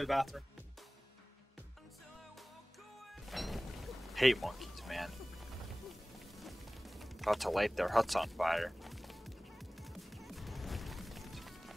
to the bathroom. Hate monkeys, man. About to light their huts on fire.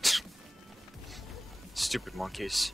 Stupid monkeys.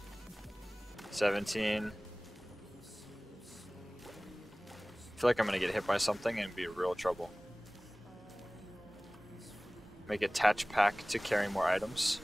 17. I feel like I'm gonna get hit by something and be real trouble. Make a thatch pack to carry more items.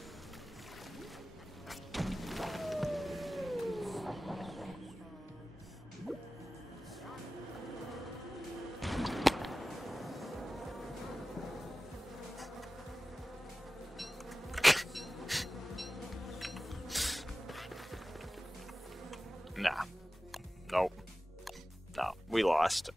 We lost.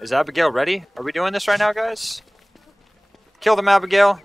Is Abigail ready? Are we doing this right now, guys? Kill them, Abigail.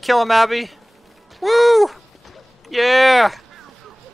Kill them, Abby. Woo! Yeah!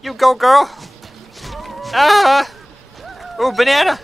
You go, girl! Ah! Ooh, banana!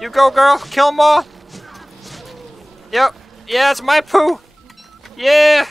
You go, girl! Kill them all! Yep. Yeah, it's my poo! Yeah!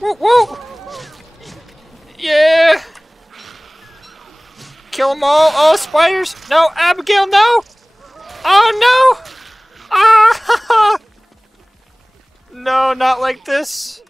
Woo, woo! Yeah! Kill them all! Oh, spiders! No, Abigail, no! Oh, no! Ah! no, not like this.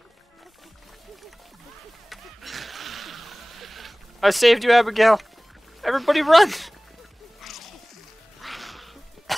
I saved you, Abigail. Everybody run!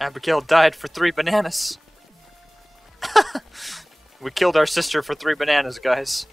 Abigail died for three bananas. we killed our sister for three bananas, guys.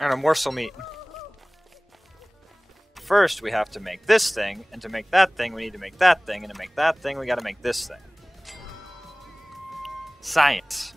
And a morsel meat. First, we have to make this thing, and to make that thing, we need to make that thing, and to make that thing, we gotta make this thing. Science.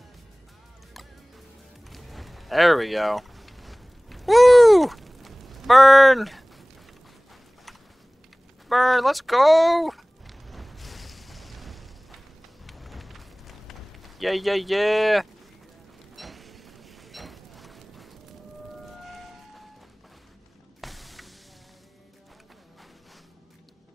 There we go. Woo! Burn! Burn, let's go! Yeah, yeah, yeah!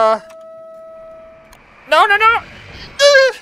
No, no, no!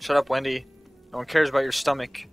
Shut up, Wendy. No one cares about your stomach.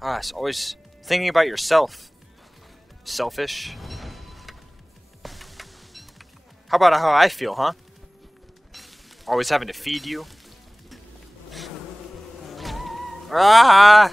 Gosh, always thinking about yourself. Selfish. How about how I feel, huh? Always having to feed you. Ah!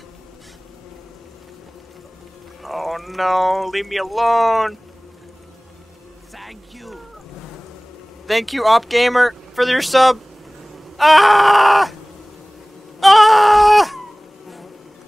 Oh no, leave me alone. Thank you. Thank you, Op Gamer, for your sub. Ah! Ah!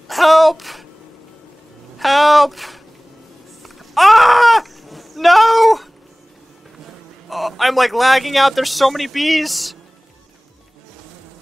Help! Help! Ah! No! Oh, I'm like lagging out. There's so many bees.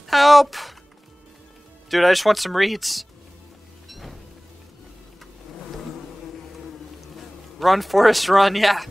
Help! Dude, I just want some reeds. Run, Forrest, run, yeah.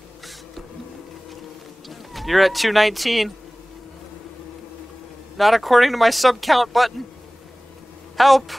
You're at 219. Not according to my sub count button. Help!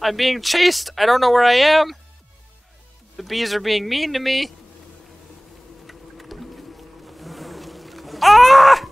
I'm being chased. I don't know where I am. The bees are being mean to me. Ah!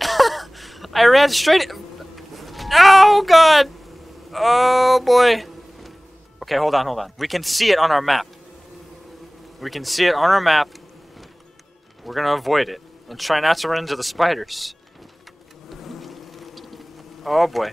I ran straight. Oh god! Oh boy. Okay, hold on, hold on. We can see it on our map. We can see it on our map. We're gonna avoid it and try not to run into the spiders. Oh boy.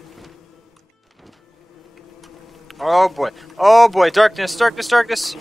Oh boy. Oh boy. Darkness, darkness, darkness.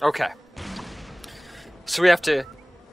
okay. So we have to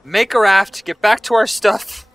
make a raft, get back to our stuff.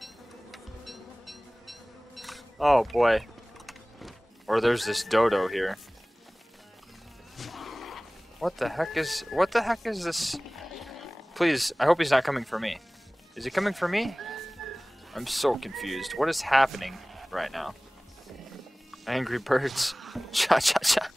Oh boy. Or there's this dodo here. What the heck is what the heck is this? Please, I hope he's not coming for me. Is he coming for me? I'm so confused. What is happening right now? Angry birds. Cha cha cha.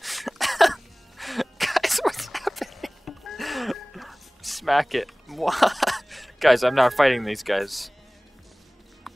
Guys, what's happening? Smack it. guys, I'm not fighting these guys.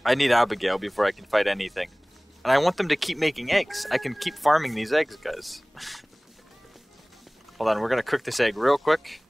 I need Abigail before I can fight anything. And I want them to keep making eggs. I can keep farming these eggs, guys. Hold on, we're gonna cook this egg real quick.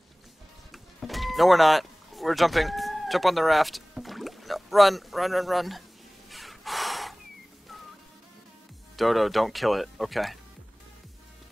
No, we're not. We're jumping. Jump on the raft. No, run, run, run, run. Dodo, don't kill it. Okay.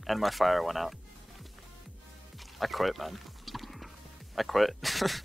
And my fire went out. I quit, man. I quit.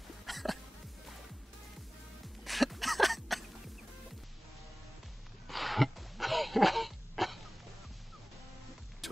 we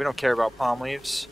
don't care about palm leaves.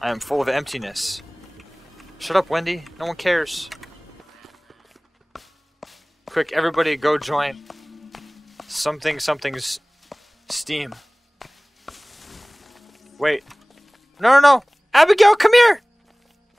I am full of emptiness. Shut up, Wendy. No one cares. Quick, everybody go join something something's Steam. Wait. No, no, no. Abigail, come here.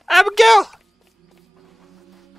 Abigail.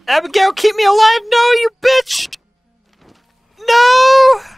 Abigail, keep me alive. No, you bitch. No.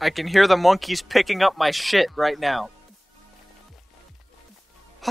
I can hear the monkeys picking up my shit right now.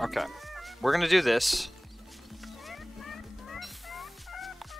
okay. We're gonna do this.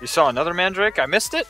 You saw another mandrake? I missed it?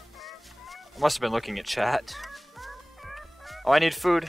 I must have been looking at chat. Oh, I need food.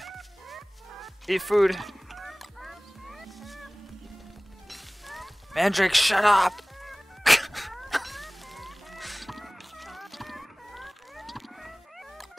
Eat food. Mandrake, shut up!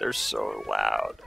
They're so loud.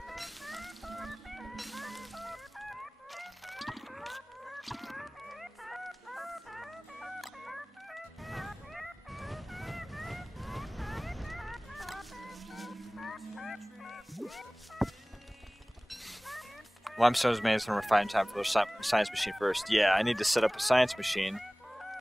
Limestone is made from refined time for the science machine first. Yeah, I need to set up a science machine.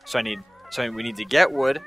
So I need, so we need to get wood,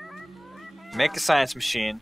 make a science machine,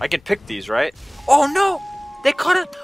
I can pick these, right? Oh no! They caught it!